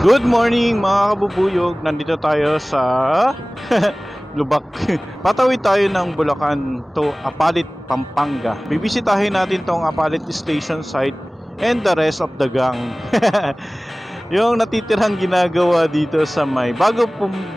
Good morning mga kabubuyog. Nandito tayo sa Lubak. Patawid tayo ng Bulacan to Apalit, Pampanga. Bibisitahin natin tong Apalit Station site and the rest of the gang. yung natitirang ginagawa dito sa may bago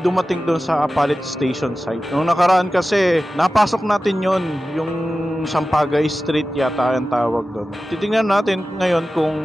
dumating doon sa Apalit Station site. Nung nakaraan kasi napasok natin yon yung Sampaga Street yata ang tawag doon. Titingnan natin ngayon kung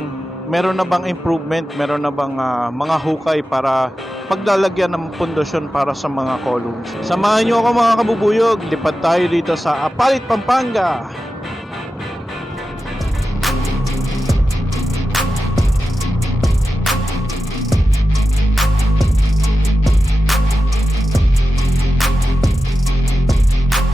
meron na bang improvement, meron na bang ah, mga hukay para paglalagyan ng pundasyon para sa mga columns. Samahan niyo ako mga kabubuyog, lipad tayo dito sa Apalit, Pampanga.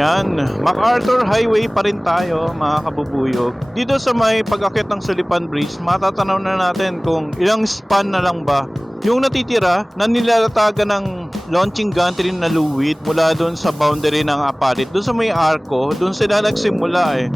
Yan, MacArthur Highway pa rin tayo mga kabubuyog. Dito sa may pag-akit ng Sulipan Bridge, matatanaw na natin kung ilang span na lang ba yung natitira na nilalatagan ng launching gantry na luwid mula doon sa boundary ng Apalit. Doon sa may arco, doon sila nagsimula eh.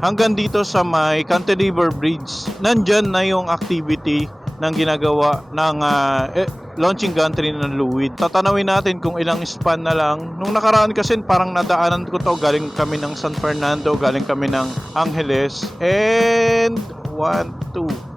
Hanggang dito sa may Cantilever Bridge, nandyan na yung activity ng ginagawa ng ah, eh, launching gantry ng Luwid. Tatanawin natin kung ilang span na lang. Nung nakaraan kasi parang nadaanan ko to galing kami ng San Fernando, galing kami ng Angeles. And 1, 2,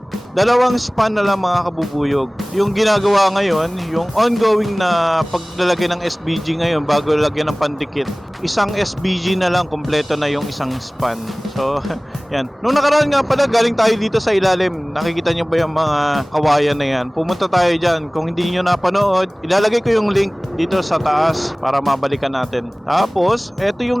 dalawang span na lang mga kabubuyog. Yung ginagawa ngayon, yung ongoing na paglalagay ng SBG ngayon bago lagyan ng pandikit, isang SBG na lang, kompleto na yung isang span. So, yan. Nung nakaraan nga pala, galing tayo dito sa ilalim. Nakikita nyo ba yung mga kawayan na yan? Pumunta tayo dyan. Kung hindi nyo napanood, ilalagay ko yung link dito sa taas para mabalikan natin. Tapos, eto yung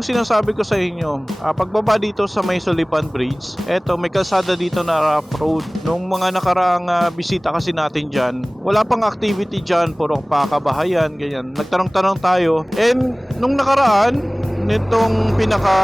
sinasabi ko sa inyo. Ah, pagbaba dito sa may Sulipan Bridge, eto may kalsada dito na rough road. Nung mga nakaraang ah, bisita kasi natin dyan, wala pang activity dyan, puro pakabahayan, ganyan. Nagtanong-tanong tayo. And nung nakaraan, nitong pinaka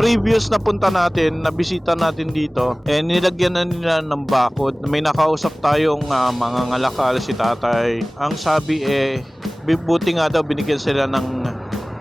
previous na punta natin na bisita natin dito eh nilagyan na nila ng bakod may nakausap tayong ah, mga ngalakal si tatay ang sabi eh buti nga daw binigyan sila ng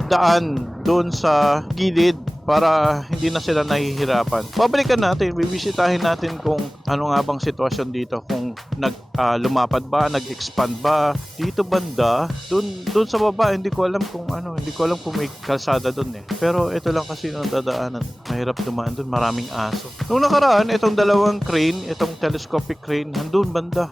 daan doon sa gilid para hindi na sila nahihirapan. Babalikan natin, bibisitahin natin kung ano nga bang sitwasyon dito, kung nag ah, lumapad ba, nag-expand ba dito banda, doon doon sa baba hindi ko alam kung ano, hindi ko alam kung may kalsada doon eh. Pero ito lang kasi yung dadaanan, mahirap dumaan doon, maraming aso. Nung nakaraan, itong dalawang crane, itong telescopic crane, nandun banda.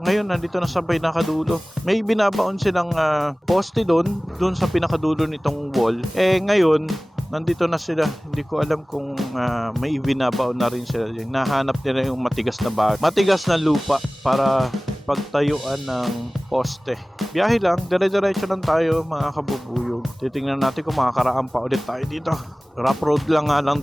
Ngayon, nandito na sabay nakadulo. May binabaon silang ah, poste doon, doon sa pinakadulo nitong wall. Eh ngayon, nandito na sila. Hindi ko alam kung ah, may ibinabaon na rin sila. Nahanap nila yung matigas na bag. Matigas na lupa para pagtayuan ng poste. Biyahe lang, dire-diretso lang tayo mga kabubuyog. Titingnan natin kung makakaraan pa ulit tayo dito. Rough road lang nga lang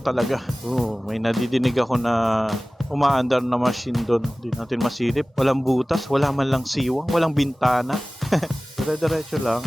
talaga. Oo, may nadidinig ako na umaandar na machine doon. Hindi natin masilip. Walang butas, wala man lang siwang, walang bintana. Dire-diretso lang.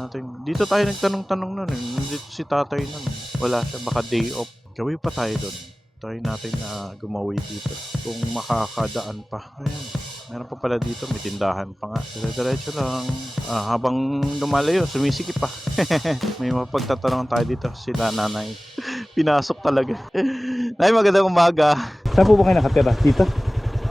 Natin. Dito tayo nagtanong-tanong nun. Eh. Dito si tatay nun. eh. Wala siya, baka day off. Gawin pa tayo doon. Try natin na gumawi dito. Kung makakadaan pa. Ayan. Meron pa pala dito, may tindahan pa nga. Dire-diretso lang. Ah, habang lumalayo, sumisikip pa. may mapagtatanong tayo dito. Sila nanay. Pinasok talaga. Nay, magandang umaga. Saan po ba kayo nakatira? Dito?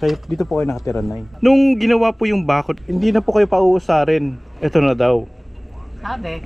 Kayo, dito po kayo nakatira, Nay. Nung ginawa po yung bakod, hindi na po kayo pauusarin. Ito na daw. Sabi,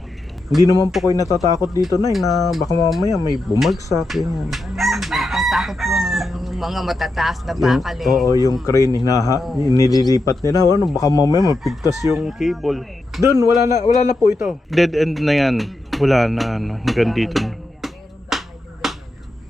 Hindi naman po kayo natatakot dito, Nay, na baka mamaya may bumagsak. Ano hindi. Ang takot po ng mga matataas na bakal eh. oo, yung crane hinaha, Oo. nililipat nila. Ano, baka mamaya mapigtas yung cable. Doon, wala na, wala na po ito. Dead end na yan. Wala na, ano, hanggang dito. na. Meron bahay din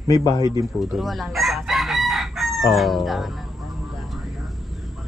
May bahay din po. Pero doon. walang labasan din. Oo. Walang daanan.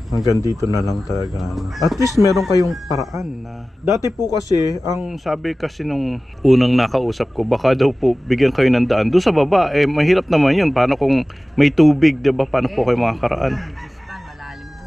Hanggang dito na lang talaga. ano. At least meron kayong paraan na. Dati po kasi, ang sabi kasi nung unang nakausap ko, baka daw po bigyan kayo ng daan. Doon sa baba, eh mahirap naman yun. Paano kung may tubig, di ba? Paano po kayo makakaraan?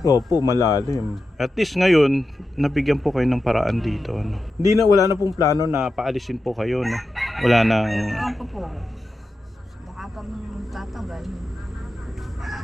Opo, malalim. At least ngayon, nabigyan po kayo ng paraan dito. Ano. Hindi na, wala na pong plano na paalisin po kayo. No? Wala nang... Ewan ko po. Baka pag tatagal,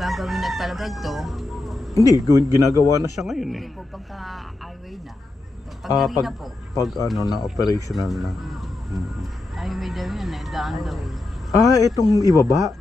gagawin na talaga ito. Hindi, ginagawa na siya ngayon eh. Hindi po pagka highway na. Pag Ah, pag- po. Pag ano na, operational na. Mm. Highway daw yun eh, daan daw. Ah, itong ibaba?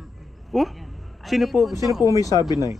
Oh, Yan. sino po, sino po may sabi na eh?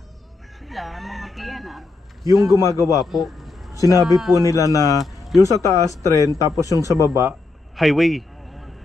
Sila, mga piyana. Yung gumagawa po. Sinabi po nila na yung sa taas trend tapos yung sa baba highway.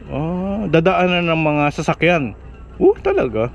Oh, dadaanan ng mga sasakyan. Oh, talaga.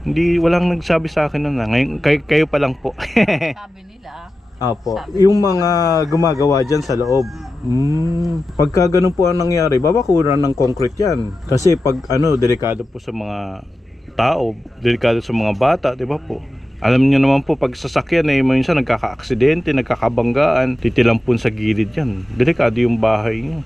Hindi walang nagsabi sa akin na ngayon kayo, kayo pa lang po. Sabi nila, Apo, yung mga gumagawa dyan sa loob. Mm, pagka ganun po ang nangyari, babakuran ng concrete yan. Kasi pag ano, delikado po sa mga tao, delikado sa mga bata, di ba po? Alam niyo naman po, pag sasakyan eh, minsan nagkaka-aksidente, nagkakabanggaan, titilampon sa gilid yan. Delikado yung bahay niyo.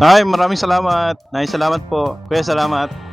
Ay, maraming salamat. Nay, salamat po. Kuya, salamat.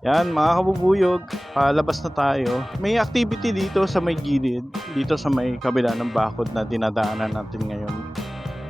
Yan, mga kabubuyog, palabas na tayo. May activity dito sa may gilid, dito sa may kabila ng bakod na dinadaanan natin ngayon.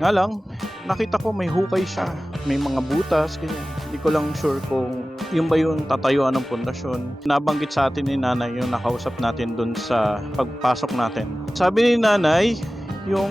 Nga lang, nakita ko may hukay siya, may mga butas, ganyan. Hindi ko lang sure kung yung ba yung tatayuan ng pundasyon. Nabanggit sa atin ni nanay yung nakausap natin dun sa pagpasok natin. Sabi ni nanay, yung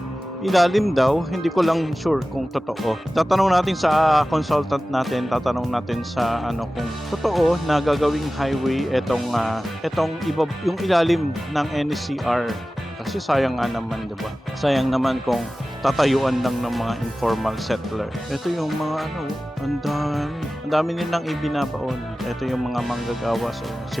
ilalim daw, hindi ko lang sure kung totoo. Tatanong natin sa consultant natin, tatanong natin sa ano kung totoo na gagawing highway etong ah, etong iba yung ilalim ng NCR. Kasi sayang nga naman, 'di ba? Sayang naman kung tatayuan lang ng mga informal settler. Ito yung mga ano, ang dami. Ang dami nilang ibinabaon. Ito yung mga manggagawa so, si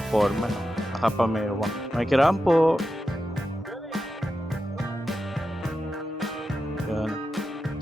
Foreman, nakapamewang. May kiram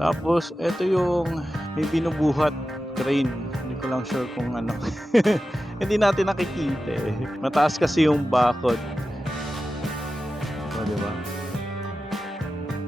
Tapos, ito yung may binubuhat crane. Hindi ko lang sure kung ano. Hindi natin nakikita eh. Mataas kasi yung bakod. O, di ba?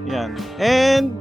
Yan. And,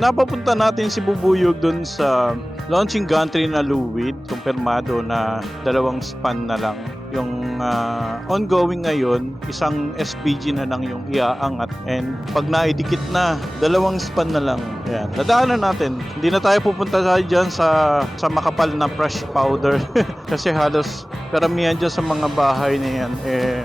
napapunta natin si Bubuyog dun sa launching gantry na Luwid. Kumpirmado na dalawang span na lang. Yung ah, ongoing ngayon, isang SPG na lang yung iaangat. And pag naidikit na, dalawang span na lang. Yan. Dadaanan natin. Hindi na tayo pupunta tayo dyan sa, sa makapal na fresh powder. Kasi halos karamihan dyan sa mga bahay na yan, eh,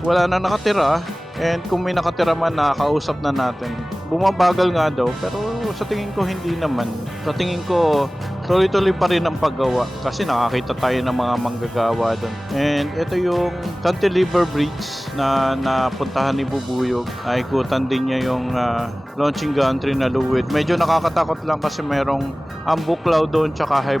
wala na nakatira. And kung may nakatira man, nakakausap na natin. Bumabagal nga daw, pero sa tingin ko hindi naman. Sa tingin ko, tuloy-tuloy pa rin ang paggawa kasi nakakita tayo ng mga manggagawa doon. And ito yung cantilever bridge na napuntahan ni Bubuyog. Naikutan din niya yung ah, launching gantry na Luwid. Medyo nakakatakot lang kasi merong ambuklaw doon tsaka high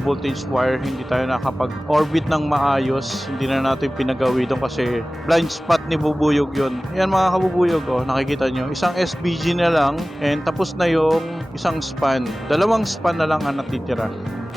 voltage wire. Hindi tayo nakapag-orbit ng maayos. Hindi na natin pinagawi doon kasi blind spot ni Bubuyog yun. Yan mga kabubuyog, oh, nakikita nyo. Isang SBG na lang and tapos na yung isang span. Dalawang span na lang ang natitira.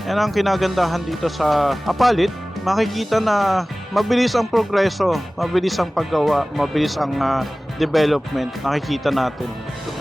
Yan ang kinagandahan dito sa Apalit. Makikita na mabilis ang progreso, mabilis ang paggawa, mabilis ang ah, development. Nakikita natin.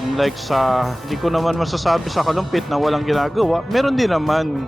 Unlike sa, hindi ko naman masasabi sa kalumpit na walang ginagawa, meron din naman.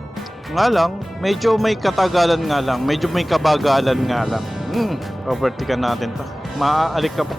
Nga lang, medyo may katagalan nga lang, medyo may kabagalan nga lang. Hmm, overtikan natin to. Maaalik ka pa.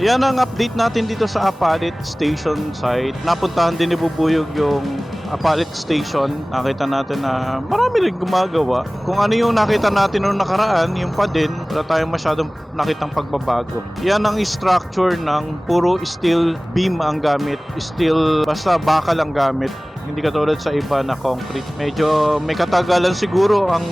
Yan ang update natin dito sa Apalit Station site. Napuntahan din ni Bubuyog yung Apalit Station. Nakita natin na marami rin gumagawa. Kung ano yung nakita natin noong nakaraan, yung pa din, wala tayong masyadong nakitang pagbabago. Yan ang structure ng puro steel beam ang gamit. Steel, basta bakal ang gamit. Hindi katulad sa iba na concrete. Medyo may katagalan siguro ang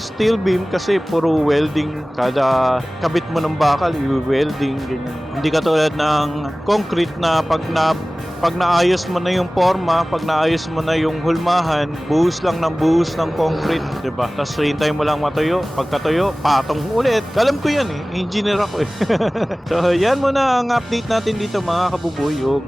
steel beam kasi puro welding. Kada kabit mo ng bakal, i-welding, ganyan. Hindi katulad ng concrete na pag na pag naayos mo na yung forma, pag naayos mo na yung hulmahan, buhos lang ng buhos ng concrete, 'di ba? Tapos hintay mo lang matuyo. Pagkatuyo, patong ulit. Alam ko 'yan eh, engineer ako eh. so, yan muna ang update natin dito mga kabubuyog.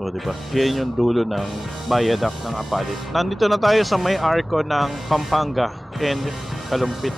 O, di ba? Yan yung dulo ng viaduct ng Apalit. Nandito na tayo sa may arco ng Pampanga and Kalumpit,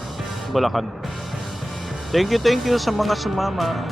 Bulacan. Thank you, thank you sa mga sumama.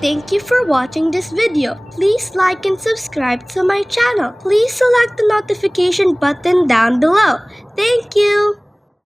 Thank you for watching this video. Please like and subscribe to my channel. Please select the notification button down below. Thank you.